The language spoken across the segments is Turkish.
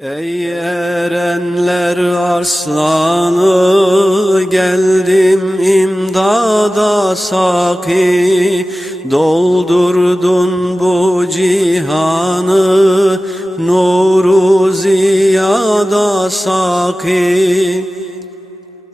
Ey erenler arslanı geldim imdada saki. Doldurdun bu cihanı nuru ziyada saki.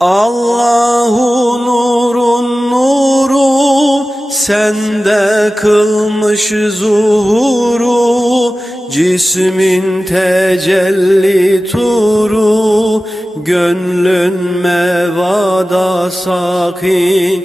Allahu nurun nuru sende kılmış zuhuru Cismin tecelli turu gönlün mevada saki.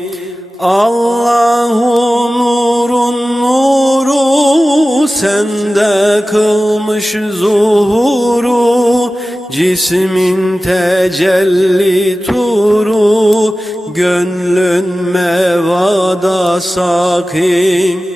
Allahu nurun nuru sende kılmış zuhuru. Cismin tecelli turu Gönlün mevada saki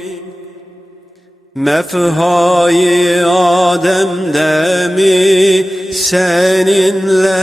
Mefhayı Adem'de mi Seninledir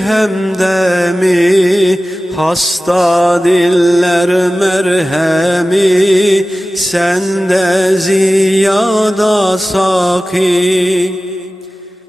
hem de mi Hasta diller merhemi Sende ziyada saki.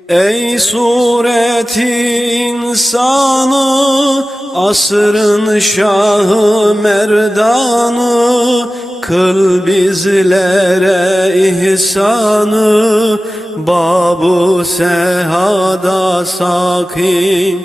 Ey sureti insanı Asrın şahı merdanı Kıl bizlere ihsanı Babu sehada saki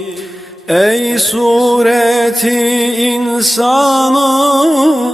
Ey sureti insanı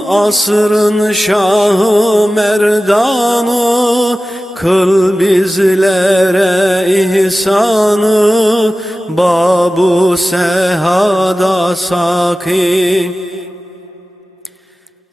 Asrın şahı merdanı Kıl bizlere ihsanı Babu sehada saki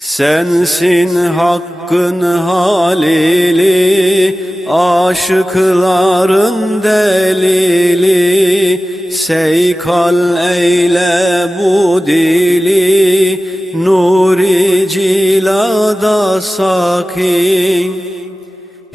Sensin hakkın halili Aşıkların delili. Seykal eyle bu dili Nuri cilada sakin.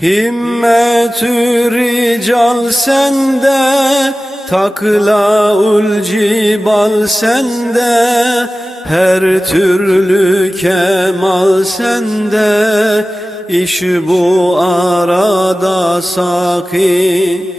Himmetü rical sende Taklaul cibal sende Her türlü kemal sende İş bu arada sakin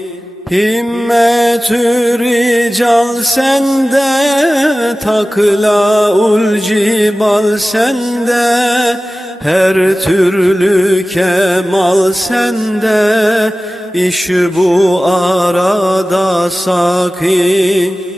Himmetü rical sende Taklaul cibal sende. Her türlü kemal sende İş bu arada sakin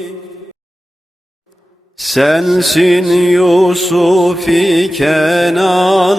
Sensin Yusufi Kenan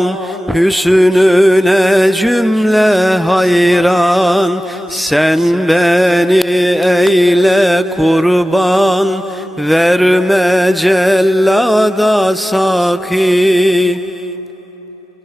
Hüsnüne cümle hayran. Sen beni eyle kurban Verme cellada sakin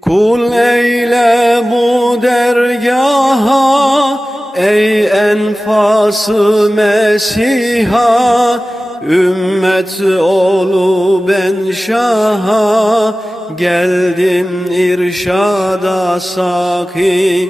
Kul eyle bu dergaha Ey enfası Mesih'a Ümmet oğlu ben şaha Geldim irşada saki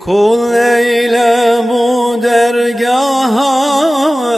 Kul eyle bu dergaha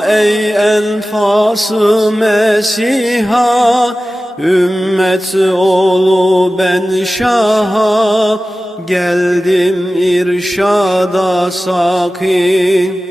Ey enfası Mesih'a. Ümmet oğlu ben şaha Geldim irşada sakin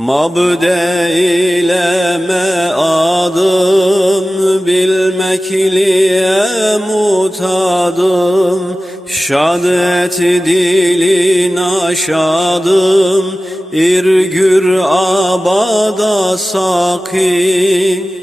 Mabde ile meadım Bilmekliye mutadım. Şad et dilin aşadım İrgür abada sakin.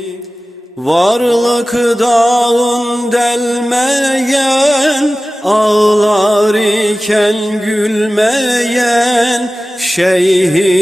Varlık dağın delmeyen Ağlar iken gülmeyen Şeyhini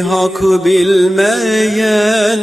hak bilmeyen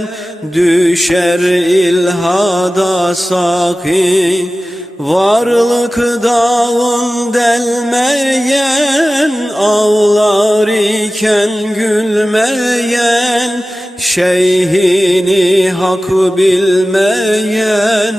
Düşer ilhada sakin Varlık dağın delmeyen Ağlar iken gülmeyen Şeyhini hak bilmeyen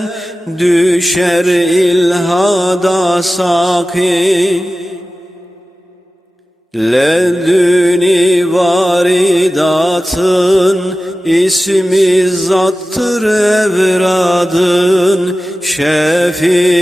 Düşer ilhada sakin Ledüni varidatın ismi zattır evradın. Şefiisin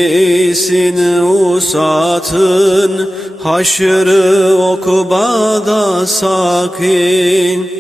usatın Haşrı okubada sakin.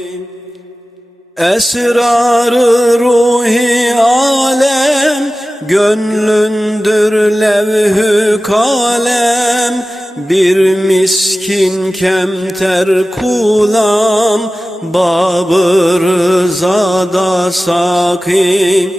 Esrarı ruhi alem Gönlündür levhü kalem Bir miskin kemter kulam Babı rızada sakin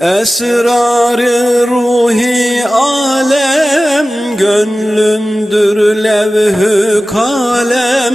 Esrarı ruhi alem Gönlündür levhü kalem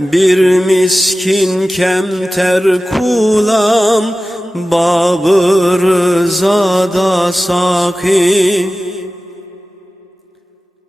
Bir miskin kemter kulam Babı rızada sakin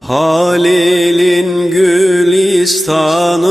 Halil'in gülistanı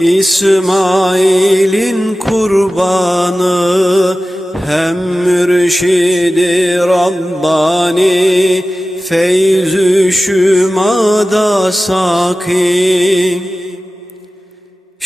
İsmail'in kurbanı Hem mürşidi Rabbani Feyzü şümada sakin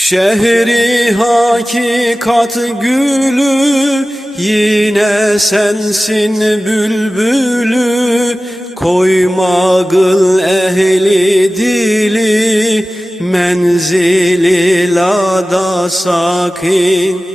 Şehri hakikat gülü Yine sensin bülbülü. Koyma gıl ehli dili Menzili lada sakin.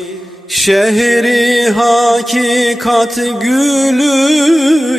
Şehri hakikat gülü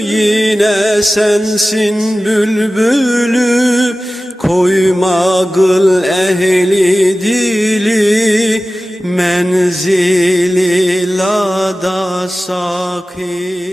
Yine sensin bülbülü. Koyma gıl ehli dili Menzili lada sakin